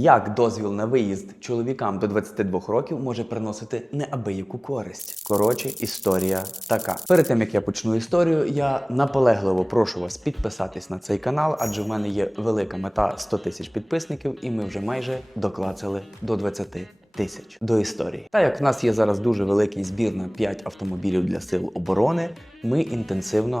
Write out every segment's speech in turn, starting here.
Як дозвіл на виїзд чоловікам до 22 років може приносити неабияку користь? Коротше, історія така. Перед тим як я почну історію, я наполегливо прошу вас підписатись на цей канал, адже в мене є велика мета 100 тисяч підписників, і ми вже майже доклацали до 20 тисяч до історії. Та як в нас є зараз дуже великий збір на 5 автомобілів для сил оборони, ми інтенсивно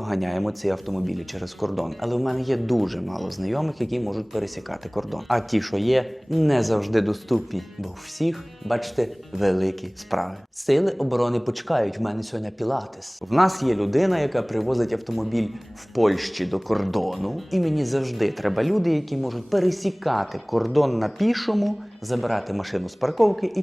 ганяємо ці автомобілі через кордон. Але в мене є дуже мало знайомих, які можуть пересікати кордон. А ті, що є, не завжди доступні, бо всіх, бачите, великі справи. Сили оборони почекають. В мене сьогодні пілатес. В нас є людина, яка привозить автомобіль в Польщі до кордону, і мені завжди треба люди, які можуть пересікати кордон на пішому, забирати машину з парковки і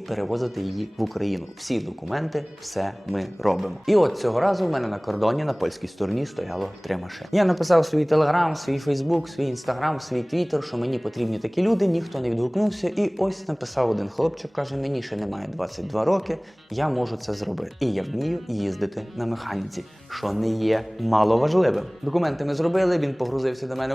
перевозити її в Україну. Всі документи, все ми робимо. І от цього разу в мене на кордоні на польській стороні стояло три машини. Я написав свій телеграм, свій Фейсбук, свій інстаграм, свій твіттер, що мені потрібні такі люди. Ніхто не відгукнувся. І ось написав один хлопчик, каже: мені ще немає 22 роки, я можу це зробити. І я вмію їздити на механіці, що не є мало важливим. Документи ми зробили. Він погрузився до мене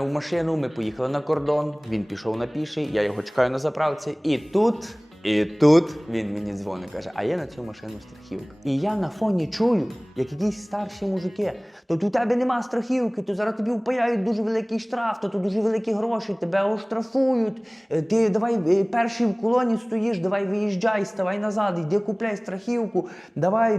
в машину. Ми поїхали на кордон. Він пішов на піший. Я його чекаю на заправці. І тут. І тут він мені дзвонить, каже, а є на цю машину страхівка. І я на фоні чую, як якісь старші мужики. То у тебе нема страхівки, то зараз тобі впаяють дуже великий штраф, то тут дуже великі гроші, тебе оштрафують. Е, Ти давай е, перший в колоні стоїш, давай виїжджай, ставай назад, йди купляй страхівку, давай,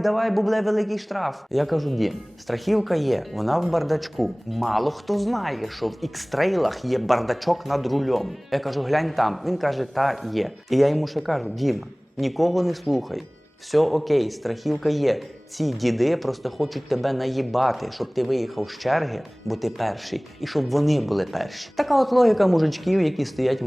давай, бо буде великий штраф. Я кажу, Дім, страхівка є, вона в бардачку. Мало хто знає, що в ікстрейлах є бардачок над рулем. Я кажу, глянь там. Він каже, та є. І я йому ще кажу, Діма, нікого не слухай. Все окей, страхівка є. Ці діди просто хочуть тебе наїбати, щоб ти виїхав з черги, бо ти перший, і щоб вони були перші. Така от логіка мужичків, які стоять в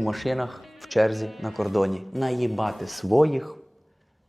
машинах в черзі на кордоні. Наїбати своїх,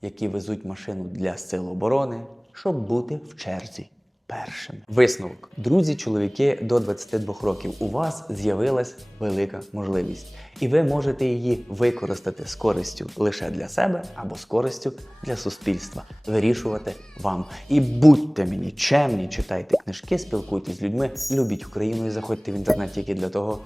які везуть машину для сил оборони, щоб бути в черзі першим. Висновок. Друзі, чоловіки до 22 років, у вас з'явилась велика можливість, і ви можете її використати з користю лише для себе або з користю для суспільства. Вирішувати вам. І будьте мені чемні, читайте книжки, спілкуйтесь з людьми, любіть Україну і заходьте в інтернет тільки для того,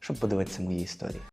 щоб подивитися мої історії.